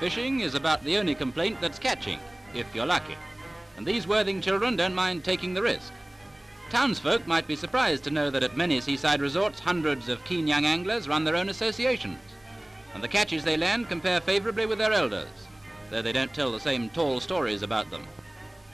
Fishing is about the only complaint that's catching, if you're lucky. And these Worthing children don't mind taking the risk. Townsfolk might be surprised to know that at many seaside resorts, hundreds of keen young anglers run their own associations. And the catches they land compare favourably with their elders, though they don't tell the same tall stories about them.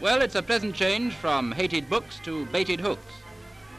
Well, it's a pleasant change from hated books to baited hooks.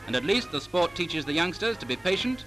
And at least the sport teaches the youngsters to be patient,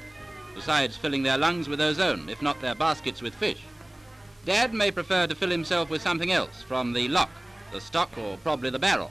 besides filling their lungs with ozone, if not their baskets with fish. Dad may prefer to fill himself with something else, from the lock, the stock, or probably the barrel.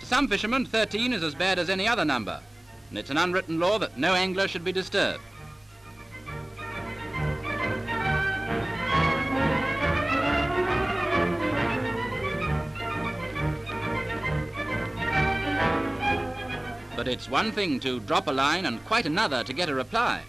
To some fishermen, 13 is as bad as any other number, and it's an unwritten law that no angler should be disturbed. But it's one thing to drop a line and quite another to get a reply.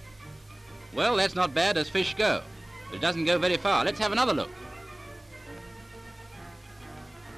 Well, that's not bad as fish go, but it doesn't go very far. Let's have another look.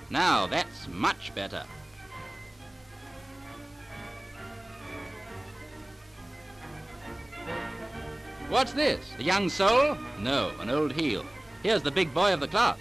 Now, that's much better. What's this? A young sole? No, an old heel. Here's the big boy of the class.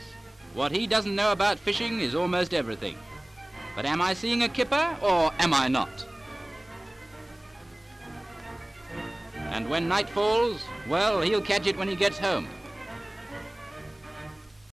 What he doesn't know about fishing is almost everything. But am I seeing a kipper or am I not? And when night falls, well, he'll catch it when he gets home.